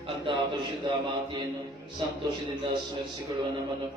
ಅಂತ ಪರಿಶುದ್ಧ ಮಾತೆಯನ್ನು ಸಂತೋಷದಿಂದ ಸ್ಮರಿಸಿಕೊಳ್ಳುವ ನಮ್ಮನ್ನು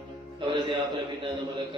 ಅವರದೇ ಅಪರಪಿಂಡದ ಮೂಲಕ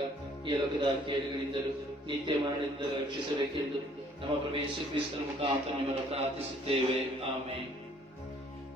ಈ ಲೋಕದ ಕೇಡುಗಳಿಂದಲೂ ನಿತ್ಯ ಮರಣದಿಂದ ರಕ್ಷಿಸಬೇಕೆಂದು ನಮ್ಮ ಪ್ರವೇಶ ಕ್ರಿಸ್ತನ ಮುಖಾಂತರ ನಿಮ್ಮನ್ನು ಪ್ರಾರ್ಥಿಸುತ್ತೇವೆ. ಆಮೇಲೆ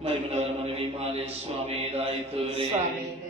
ಮರಿಮನವರ ಮನವಿ ಮಾಲೆ, ಸ್ವಾಮಿ ದಾಯಿತೋರೆ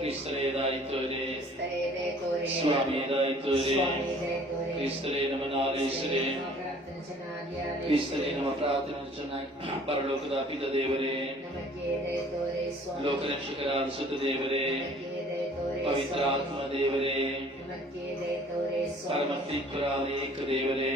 ಸ್ವಾಮಿ ದಯ ತೋರೆ ಕ್ರಿಸ್ತರೇ ದಾಯಿತೋರೆ ಕ್ರಿಸ್ತರೇ ದಯ ತೋರೆ ಸ್ವಾಮಿ ದಾಯಿತೋರೆ ಸ್ವಾಮಿ ದಯ ತೋರೆ ಕ್ರಿಸ್ತರೇ ನಮ್ಮನ್ನು ಆಲೈಸಿರೆ ನಮ್ಮ ಪ್ರಾರ್ಥನೆ ಚೆನ್ನಾಗಿ ಆಲಿಸಿ. ಕ್ರಿಸ್ತರೇ ನಮ್ಮ ಪ್ರಾರ್ಥನೆ ಚೆನ್ನಾಗಿ ಪರಲೋಕದ ಪಿತ ದೇವರೇ ನಮಗೆ ದಯ ತೋರೆ ಸ್ವಾಮಿ ಲೋಕರಕ್ಷಕರಾದ ಸುತ್ತ ದೇವರೇ ನಮಗೆ ದಯ ತೋರೆ ಪವಿತ್ರ ಸ್ವಾಮಿ. ಆತ್ಮ ದೇವರೇ ನಮಗೆ ದಯ ತೋರೆ ಸ್ವಾಮಿ ಪರಮತ್ರಿಕರಾದ ಏಕ ದೇವರೇ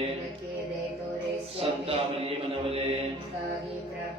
ನಮಗೆ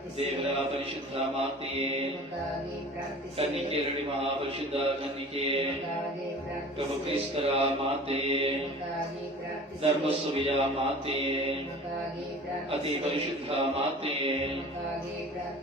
ದಯ ತೋರೆ ಸಂತ ಸ್ವಾಮಿ ಮರಿಯಮ್ಮನವರೇ ನಮಗಾಗಿ ಪ್ರಾರ್ಥಿಸಿ ದೇವರ ಪರಿಶುದ್ಧ ಮಾತೆಯೇ ನಮಗಾಗಿ ಪ್ರಾರ್ಥಿಸಿ ಕನ್ನಿಕೆ ರಡಿ ಮಹಾಪರಿಶುದ್ಧ ಕನ್ನಿಕೆ ನಮಗಾಗಿ ಪ್ರಭು ಪ್ರಾರ್ಥಿಸಿ ಕ್ರಿಸ್ತರ ಮಾತೆಯೇ ನಮಗಾಗಿ ಪ್ರಾರ್ಥಿಸಿ ಧರ್ಮಸುವಿಯ ಮಾತೆಯೇ ಅತಿ ಪರಿಶುದ್ಧ ಮಾತೆಯೇ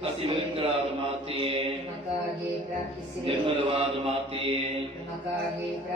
ಅತಿ ಪವಿತ್ರವಾದ ಮಾತೆಯೇ ನಿರ್ಮಲವಾದ ಮಾತೆಯೇ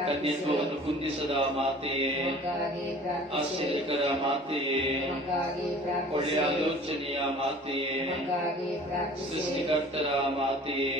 ಕನ್ಯತ್ವವನ್ನು ಕುಂದಿಸದ ಮಾತೆಯೇ ಆಶ್ಚರ್ಯಕರ ಮಾತೆಯೇ ಒಳ್ಳೆಯ ಆಲೋಚನೆಯ ಮಾತೆಯೇ ಸೃಷ್ಟಿಕರ್ತರ ಮಾತೆಯೇ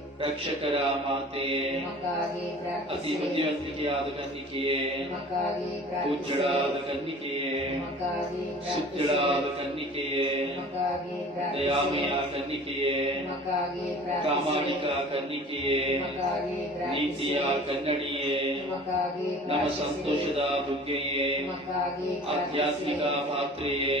ನಮಗಾಗಿ ಪ್ರಾರ್ಥಿಸಿ ರಕ್ಷಕರ ಮಾತೆಯೇ ನಮಗಾಗಿ ಅತಿ ಪ್ರಾರ್ಥಿಸಿ ಬುದ್ಧಿವಂತಿಕೆಯಾದ ಕನ್ನಿಕೆಯೇ ನಮಗಾಗಿ ಪ್ರಾರ್ಥಿಸಿ ಪೂಜ್ಯಳಾದ ಕನ್ನಿಕೆಯೇ ನಮಗಾಗಿ ಪ್ರಾರ್ಥಿಸಿ ಸುತ್ತಳಾದ ಕನ್ನಿಕೆಯೇ ನಮಗಾಗಿ ದಯಾಮಯ ಪ್ರಾರ್ಥಿಸಿ ಕನ್ನಿಕೆಯೇ ನಮಗಾಗಿ ಪ್ರಾರ್ಥಿಸಿ ಪ್ರಾಮಾಣಿಕ ಕನ್ನಿಕೆಯೇ ನಮಗಾಗಿ ನೀತಿಯ ಪ್ರಾರ್ಥಿಸಿ ಕನ್ನಡಿಯೇ ನಮಗಾಗಿ ನಮ್ಮ ಪ್ರಾರ್ಥಿಸಿ ಸಂತೋಷದ ಬುಗ್ಗೆಯೇ ನಮಗಾಗಿ ಆಧ್ಯಾತ್ಮಿಕ ಪ್ರಾರ್ಥಿಸಿ ಪಾತ್ರೆಯೇ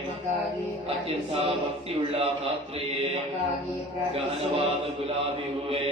ನಮಗಾಗಿ ಅತ್ಯಂತ ಪ್ರಾರ್ಥಿಸಿ ಭಕ್ತಿಯುಳ್ಳ ಪಾತ್ರೆಯೇ ನಮಗಾಗಿ ಪ್ರಾರ್ಥಿಸಿ ಗಹನವಾದ ಗುಲಾಬಿ ಹೂವೇ ನಮಗಾಗಿ ಪ್ರಾರ್ಥಿಸಿ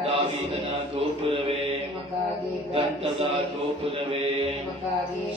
ದಾವೀದನ ಗೋಪುರವೇ ದಂತದ ಗೋಪುರವೇ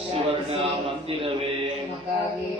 ಸುವರ್ಣ ಮಂದಿರವೇ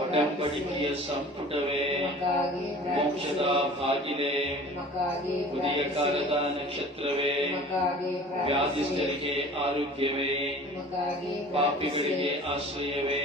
ಪಟಂಪಡಿಕೆಯ ಸಂಪುಟವೇ ಮೋಕ್ಷದ ಬಾಗಿಲೇ ಉದಯ ಕಾಲದ ನಕ್ಷತ್ರವೇ ವ್ಯಾಧಿಷ್ಠರಿಗೆ ವ್ಯಾಧಿಸ್ಥರಿಗೆ ಆರೋಗ್ಯವೇ ಪಾಪಿಗಳಿಗೆ ಆಶ್ರಯವೇ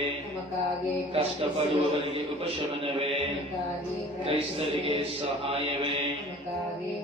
ಕಷ್ಟಪಡುವವರಿಗೆ ಉಪಶಮನವೇ ಕ್ರೈಸ್ತರಿಗೆ ಸಹಾಯವೇ ನಮಗಾಗಿ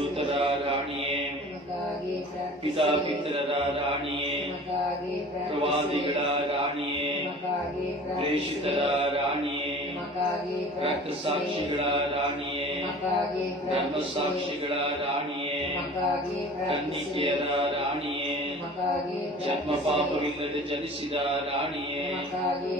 ದೇವದೂತರ ರಾಣಿಯೇ ನಮಗಾಗಿ ಪಿತಾಪಿತರರ ರಾಣಿಯೇ ನಮಗಾಗಿ ಪ್ರವಾದಿಗಳ ರಾಣಿಯೇ ನಮಗಾಗಿ ಪ್ರೇಷಿತರ ರಾಣಿಯೇ ನಮಗಾಗಿ ರಕ್ತಸಾಕ್ಷಿಗಳ ರಾಣಿಯೇ ನಮಗಾಗಿ ಧರ್ಮಸಾಕ್ಷಿಗಳ ರಾಣಿಯೇ ನಮಗಾಗಿ ಕನ್ನಿಕೆಯರ ರಾಣಿಯೇ ನಮಗಾಗಿ ಜನ್ಮ ಪಾಪವಿಲ್ಲದೆ ಜನಿಸಿದ ರಾಣಿಯೇ ನಮಗಾಗಿ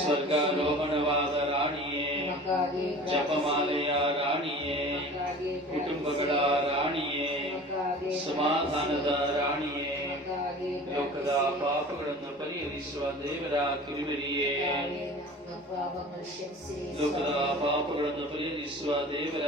ಸ್ವರ್ಗಾರೋಹಣವಾದ ರಾಣಿಯೇ ನಮಗಾಗಿ ಜಪಮಾಲೆಯ ರಾಣಿಯೇ ನಮಗಾಗಿ ಕುಟುಂಬಗಳ ರಾಣಿಯೇ ನಮಗಾಗಿ ಸಮಾಧಾನದ ರಾಣಿಯೇ ಲೋಕದ ಪಾಪಗಳನ್ನು ಪರಿಹರಿಸುವ ದೇವರ ಕ್ಷಮಿಸಿರಿ ಲೋಕದ ಪಾಪಗಳನ್ನು ಪರಿಹರಿಸುವ ದೇವರ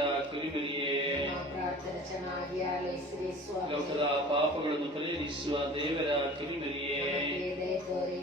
ಸ್ವಾಮಿ. ಲೋಕದ ಪಾಪಗಳನ್ನು ಪರಿಹರಿಸುವ ದೇವರ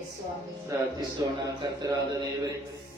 ಸ್ವಾಮಿ. ಪ್ರಾರ್ಥಿಸೋಣ ಕರ್ತರಾದ ದೇವರೇ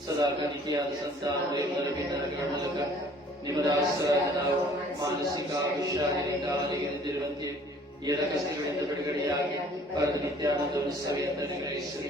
ಸದಾ ಕನಿಕೆಯಾದ ಸಂತಾನವೇ ದೇವರ ಮೂಲಕ ನಿಮ್ಮ ದಾಸರಾದ ನಾವು ಮಾನಸಿಕ ವಿಶ್ರಾಂತಿಯಿಂದ ಎಂದಿರುವಂತೆ ಏಳಕ ಕಷ್ಟಗಳಿಂದ ಬಿಡುಗಡೆಯಾಗಿ ಪರಮ ನಿತ್ಯಾನಂದವನ್ನು ಸವಿಯಂತ ನಿಗ್ರಹಿಸಲಿ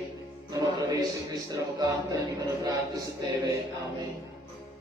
ನಮ್ಮ ಪ್ರವೇಶ ಕ್ರಿಸ್ತರ ಮುಖಾಂತರ ನಿಮ್ಮನ್ನು ಪ್ರಾರ್ಥಿಸುತ್ತೇವೆ. ಆಮೇಲೆ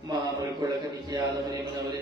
ಮಹಾಮರುಗಳ ಕಲಿಕೆಯಾದ ಮನೆಯವರೇ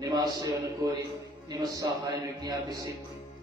ನಿಮ್ಮ ಆಶ್ರಯವನ್ನು ಕೋರಿ, ನಿಮ್ಮ ಸಹಾಯವನ್ನು ವಿಜ್ಞಾಪಿಸಿ,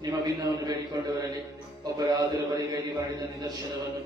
ನಿಮ್ಮ ಭಿನ್ನವನ್ನು ಬೇಡಿಕೊಂಡವರಲ್ಲಿ ಒಬ್ಬರಾದರೂ ಬರಿಗೈಲಿ ಮಾಡಿದ ನಿದರ್ಶನವನ್ನು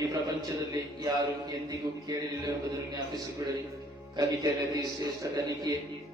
ಈ ಪ್ರಪಂಚದಲ್ಲಿ ಯಾರು ಎಂದಿಗೂ ಕೇಳಿರಲಿಲ್ಲ ಎಂಬುದನ್ನು ಜ್ಞಾಪಿಸಿಕೊಳ್ಳಲಿ. ಕನಿಕೆಯಲ್ಲಿ ಶ್ರೇಷ್ಠ ಕನಿಕೆ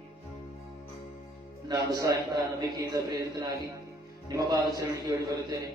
ನಾನು ಸಾಹಿತ್ಯ ನಂಬಿಕೆಯಿಂದ ಪ್ರೇರಿತನಾಗಿ ನಿಮ್ಮ ಪಾದಚರಣೆಗೆ ಓಡಿ ಬರುತ್ತೇನೆ.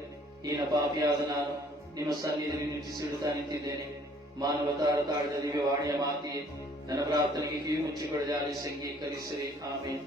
ಈನ ಪಾಪಿಯಾದ ನಾನು ನಿಮ್ಮ ಸನ್ನಿಧಿಯಲ್ಲಿ ನಿಂತಿಸಿಡುತ್ತಾ ನಿಂತಿದ್ದೇನೆ. ಮಾನವತಾರ ತಾಳದ ದಿವ್ಯವಾಣಿಯ ಮಾತೆಯೇ ನನ್ನ ಪ್ರಾರ್ಥನೆಗೆ ಕಿವಿ ಮುಚ್ಚಿಕೊಳ್ಳದೆ ಆಲಿಸಿ ಅಂಗೀಕರಿಸಿರಿ ಆಮೇಲೆ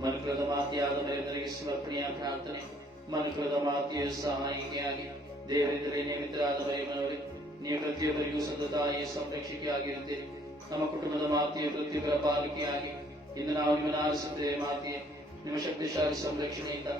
ಮನುಕುಲದ ಮಾತೆಯಾದ ಮೇಲೆ ನನಗೆ ಸಮರ್ಪಣೆಯ ಪ್ರಾರ್ಥನೆ. ಮನುಕುಲದ ಮಾತೆಯ ಸಹಾಯಿಕೆಯಾಗಿ ದೇವರಿದ್ದರೆ ನೇಮಿತರಾದ ಮರಿಮನವರೇ ನೀವು ಪ್ರತಿಯೊಬ್ಬರಿಗೂ ಸಂತ ತಾಯಿಯ ಸಂರಕ್ಷಿಕೆಯಾಗಿರುತ್ತೀರಿ ನಮ್ಮ ಕುಟುಂಬದ ಮಾತೆಯ ಪ್ರತಿಯೊಬ್ಬರ ಪಾಲಿಕೆಯಾಗಿ ಇಂದು ನಾವು ನಿಮ್ಮನ್ನು ಆರಿಸುತ್ತೇವೆ ಮಾತೆಯೇ ನಿಮ್ಮ ಶಕ್ತಿಶಾಲಿ ಸಂರಕ್ಷಣೆಯಿಂದ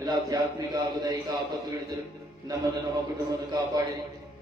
ಎಲ್ಲ ಆಧ್ಯಾತ್ಮಿಕ ಹಾಗೂ ದೈಹಿಕ ಆಪತ್ತುಗಳಿದ್ದರು ನಮ್ಮನ್ನು ನಮ್ಮ ಕುಟುಂಬವನ್ನು ಕಾಪಾಡಿ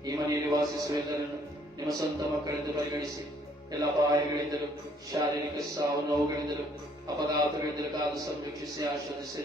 ಈ ಮನೆಯಲ್ಲಿ ವಾಸಿಸುವ ಎಲ್ಲರನ್ನು ನಿಮ್ಮ ಸ್ವಂತ ಮಕ್ಕಳೆಂದು ಪರಿಗಣಿಸಿ. ಎಲ್ಲ ಅಪಾಯಗಳಿಂದಲೂ ಶಾರೀರಿಕ ಸಾವು ನೋವುಗಳಿಂದಲೂ ಅಪಘಾತಗಳಿಂದಲೂ ಕಾದು ಸಂರಕ್ಷಿಸಿ ಆಶ್ರದಿಸಿ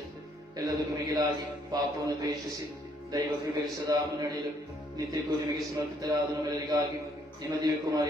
ಎಲ್ಲದಕ್ಕೂ ಮಿಗಿಲಾಗಿ ಪಾಪವನ್ನು ದ್ವೇಷಿಸಿ ದೈವ ಕೃಪೆಗೆ ಸದಾ ಮುನ್ನಡೆಯಲು ನಿತ್ಯಕ್ಕೂ ನಿಮಗೆ ಸಮರ್ಪಿತರಾದ ನಮ್ಮೆಲ್ಲರಿಗಾಗಿ ನಿಮ್ಮ ದೇವಕುಮಾರ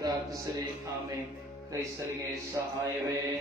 ಪ್ರಾರ್ಥಿಸಲಿ. ಆಮೇಲೆ ಕ್ರೈಸ್ತರಿಗೆ ಸಹಾಯವೇ.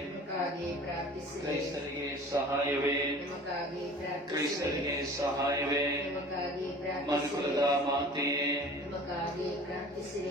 ಕ್ರೈಸ್ತರಿಗೆ ಸಹಾಯವೇ. ಕ್ರೈಸ್ತರಿಗೆ ಸಹಾಯವೇ. ಮನುಕುಲದ ಮಾತೆಯೇ.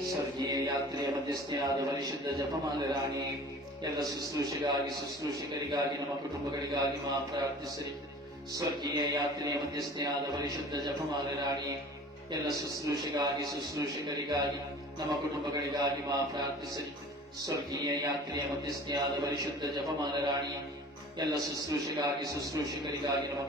ಸ್ವರ್ಗೀಯ ಯಾತ್ರೆಯ ಮಧ್ಯಸ್ಥೆಯಾದ ಪರಿಶುದ್ಧ ಜಪಮಾನ ರಾಣಿ. ಎಲ್ಲ ಶುಶ್ರೂಷೆಗಾಗಿ ಶುಶ್ರೂಷಕರಿಗಾಗಿ ನಮ್ಮ ಕುಟುಂಬಗಳಿಗಾಗಿ ಮಾ ಪ್ರಾರ್ಥಿಸಲಿ. ಸ್ವರ್ಗೀಯ ಯಾತ್ರೆಯ ಮಧ್ಯಸ್ಥೆಯಾದ ಪರಿಶುದ್ಧ ಜಪಮಾಲೆ ರಾಣಿ. ಎಲ್ಲ ಶುಶ್ರೂಷೆಗಾಗಿ ಶುಶ್ರೂಷಕರಿಗಾಗಿ ನಮ್ಮ ಕುಟುಂಬಗಳಿಗಾಗಿ ಮಾ ಪ್ರಾರ್ಥಿಸಿ ಸ್ವರ್ಗೀಯ ಯಾತ್ರೆಯ ಮಧ್ಯಸ್ಥೆಯಾದ ಪರಿಶುದ್ಧ ಜಪಮಾನ ರಾಣಿ ಎಲ್ಲ ಶುಶ್ರೂಷೆಗಾಗಿ, ಶುಶ್ರೂಷಕರಿಗಾಗಿ, ನಮ್ಮ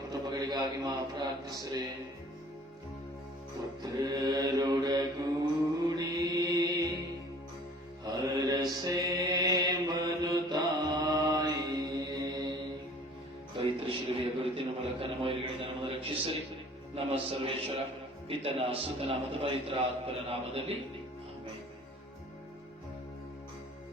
ಕುಟುಂಬಗಳಿಗಾಗಿ ಮಾ ಪ್ರಾರ್ಥಿಸಿರಿ ಪುತ್ರರೊಡಗೂಡಿ ಹರಸೆ ಮನುತಾಯಿ ಪವಿತ್ರ ಗುರುತಿನ ಮೂಲಕ ನಮ್ಮ ನಮ್ಮನ್ನು ರಕ್ಷಿಸಲಿ. ನಮ್ಮ ಸರ್ವೇಶ್ವರ, ಪಿತನ, ಸುತನ ಮತ ಪವಿತ್ರ ಆತ್ಮನ ನಾಮದಲ್ಲಿ